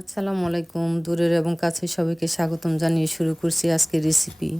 আসসালামু আলাইকুম, দূরের এবং কাছে সবাইকে স্বাগতম জানিয়ে শুরু করছি আজকে রেসিপি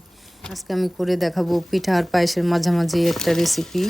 আজকে আমি করে দেখাবো পিঠা আর পায়েসের মাঝামাঝি একটা রেসিপি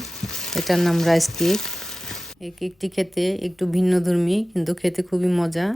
এটার নাম রাইস কেক এই কেকটি খেতে একটু ভিন্নধর্মী কিন্তু খেতে খুবই মজা।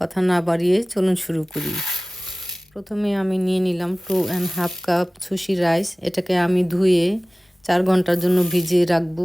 কথা না বাড়িয়ে চলুন শুরু করি। প্রথমে আমি নিয়ে নিলাম two and half cup sushi rice এটাকে আমি ধুয়ে চার ঘণ্টার জন্য ভিজিয়ে রাখব।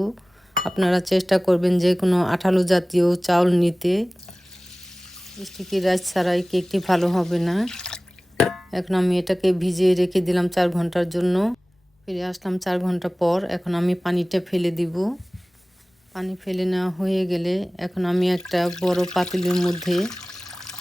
আপনারা চেষ্টা করবেন যে কোনো আঠালো জাতীয় চাউল নিতে। স্টিকি রাইস ছাড়া এই কেকটি ভালো হবে না। এখন আমি এটাকে ভিজিয়ে রেখে দিলাম চার ঘণ্টার জন্য। ফিরে আসলাম চার ঘণ্টা পর। এখন আমি পানিটা ফেলে দিব। পানি ফেলে নেওয়া হয়ে গেলে এখন আমি একটা বড় পাতিলের মধ্যে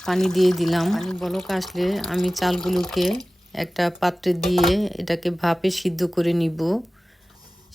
পানি দিয়ে দিলাম। পানি বলক আসলে আমি চালগুলোকে একটা পাত্রে দিয়ে এটাকে ভাপে সিদ্ধ করে নিব।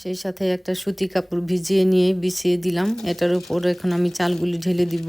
সেই সাথে একটা সুতি কাপড় ভিজিয়ে নিয়ে বিছিয়ে দিলাম। এটার উপর এখন আমি চালগুলি ঢেলে দিব।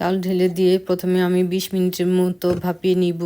চাল ঢেলে দিয়ে প্রথমে আমি বিশ মিনিটের মতো ভাপিয়ে নিব।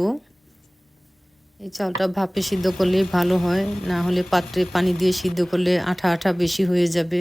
এই চালটা ভাপে সিদ্ধ করলে ভালো হয়, না হলে পাত্রে পানি দিয়ে সিদ্ধ করলে আঠা আঠা বেশি হয়ে যাবে,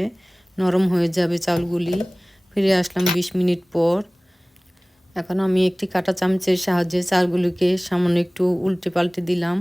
নরম হয়ে যাবে চালগুলি। ফিরে আসলাম বিশ মিনিট পর। এখন আমি একটি কাটা চামচের সাহায্যে চালগুলিকে সামান্য একটু উল্টে পাল্টে দিলাম,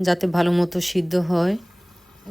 যাতে ভালো মতো সিদ্ধ হয়।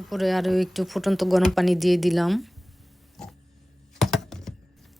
উপরে আরও একটু ফুটন্ত গরম পানি দিয়ে দিলাম।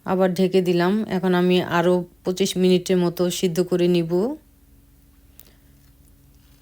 আবার ঢেকে দিলাম। এখন আমি আরও পঁচিশ মিনিটের মতো সিদ্ধ করে নিব।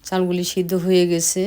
চালগুলি সিদ্ধ হয়ে গেছে।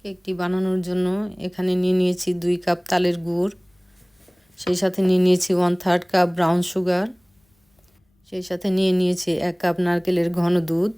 কেকটি বানানোর জন্য এখানে নিয়ে নিয়েছি দুই কাপ তালের গুড়। সেই সাথে নিয়ে নিয়েছি one third cup brown sugar সেই সাথে নিয়ে নিয়েছি এক কাপ নারকেলের ঘন দুধ।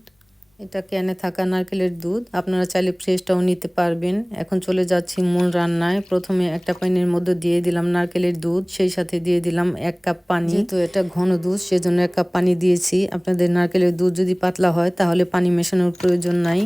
এটা ক্যানে থাকা নারকেলের দুধ। আপনারা চাইলে ফ্রেশটাও নিতে পারবেন। এখন চলে যাচ্ছি মূল রান্নায়। প্রথমে একটা প্যানের মধ্যে দিয়ে দিলাম নারকেলের দুধ। সেই সাথে দিয়ে দিলাম এক কাপ পানি। তো এটা ঘন দুধ, সেজন্য এক কাপ পানি দিয়েছি। আপনাদের নারকেলের দুধ যদি পাতলা হয়, তাহলে পানি মেশানোর প্রয়োজন নাই।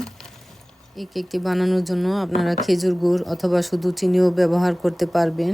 এই কেকটি বানানোর জন্য আপনারা খেজুর গুড় অথবা শুধু চিনিও ব্যবহার করতে পারবেন।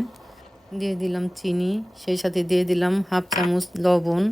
দিয়ে দিলাম চিনি। সেই সাথে দিয়ে দিলাম হাফ চামচ লবণ।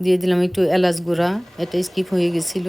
দিয়ে দিলাম একটু এলাচ গুঁড়া। এটা স্কিপ হয়ে গেছিল।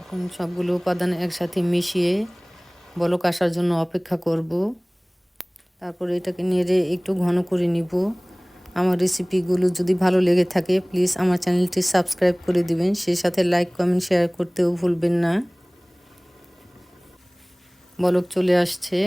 এখন সবগুলো উপাদান একসাথে মিশিয়ে বলক আসার জন্য অপেক্ষা করব। তারপরে এটাকে নেড়ে একটু ঘন করে নিব। আমার রেসিপিগুলো যদি ভালো লেগে থাকে, প্লিজ আমার চ্যানেলটি সাবস্ক্রাইব করে দিবেন। সেই সাথে লাইক, কমেন্ট, শেয়ার করতেও ভুলবেন না। বলক চলে আসছে।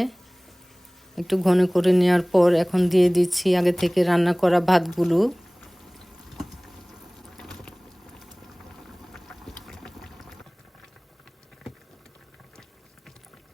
একটু ঘন করে নেওয়ার পর এখন দিয়ে দিচ্ছি আগে থেকে রান্না করা ভাতগুলো।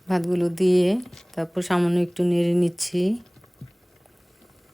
ভাতগুলো দিয়ে তারপর সামান্য একটু নেড়ে নিচ্ছি।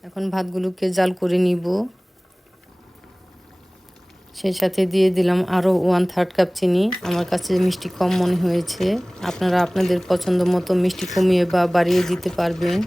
এখন ভাতগুলোকে জাল করে নিব। সেই সাথে দিয়ে দিলাম আরও ওয়ান থার্ড কাপ চিনি। আমার কাছে মিষ্টি কম মনে হয়েছে। আপনারা আপনাদের পছন্দ মতো মিষ্টি কমিয়ে বা বাড়িয়ে দিতে পারবেন।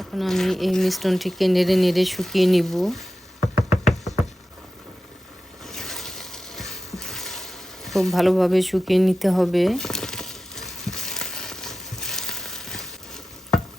এখন আমি এই মিশ্রণটিকে নেড়ে নেড়ে শুকিয়ে নিব। খুব ভালোভাবে শুকিয়ে নিতে হবে।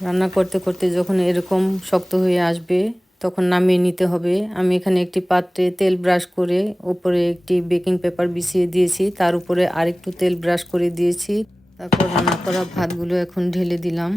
রান্না করতে করতে যখন এরকম শক্ত হয়ে আসবে, তখন নামিয়ে নিতে হবে। আমি এখানে একটি পাত্রে তেল ব্রাশ করে উপরে একটি বেকিং পেপার বিছিয়ে দিয়েছি। তার উপরে আরেকটু তেল ব্রাশ করে দিয়েছি। তারপর রান্না করা ভাতগুলো এখন ঢেলে দিলাম।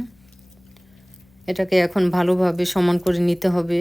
এটাকে এখন ভালোভাবে সমান করে নিতে হবে।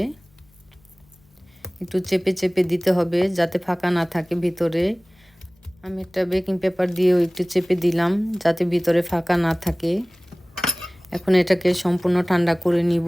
একটু চেপে চেপে দিতে হবে যাতে ফাঁকা না থাকে ভিতরে। আমি একটা বেকিং পেপার দিয়েও একটু চেপে দিলাম যাতে ভিতরে ফাঁকা না থাকে। এখন এটাকে সম্পূর্ণ ঠান্ডা করে নিব।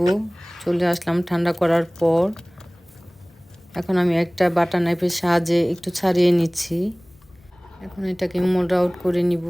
চলে আসলাম ঠান্ডা করার পর। এখন আমি একটা বাটা নাইফের সাহায্যে একটু ছাড়িয়ে নিচ্ছি। এখন এটাকে মোল্ড আউট করে নিব।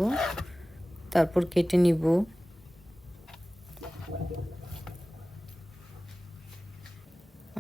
তারপর কেটে নিব।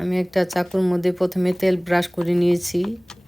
আমি একটা চাকুর মধ্যে প্রথমে তেল ব্রাশ করে নিয়েছি।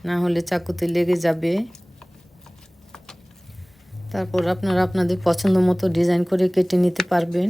না হলে চাকুতে লেগে যাবে। তারপর আপনারা আপনাদের পছন্দ মতো ডিজাইন করে কেটে নিতে পারবেন।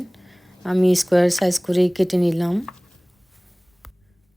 আমি স্কোয়ার সাইজ করেই কেটে নিলাম।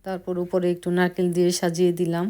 তারপর উপরে একটু নারকেল দিয়ে সাজিয়ে দিলাম।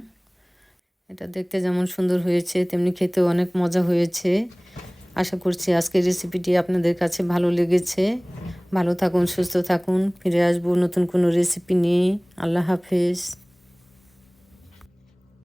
এটা দেখতে যেমন সুন্দর হয়েছে, তেমনি খেতেও অনেক মজা হয়েছে। আশা করছি আজকের রেসিপিটি আপনাদের কাছে ভালো লেগেছে। ভালো থাকুন, সুস্থ থাকুন। ফিরে আসব নতুন কোনো রেসিপি নিয়ে। আল্লাহ হাফেজ।